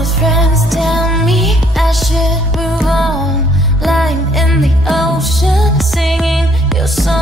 with friends. Tell me I should move on. Lying in the ocean, singing your song.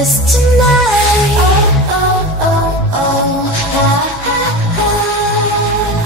tonight. Oh, oh, oh, oh. Ha, ha, ha.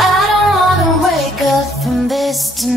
I don't wanna wake up from this tonight.